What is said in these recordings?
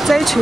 灾区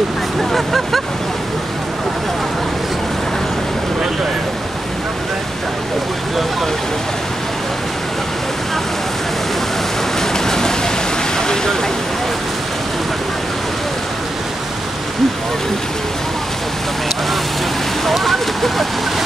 对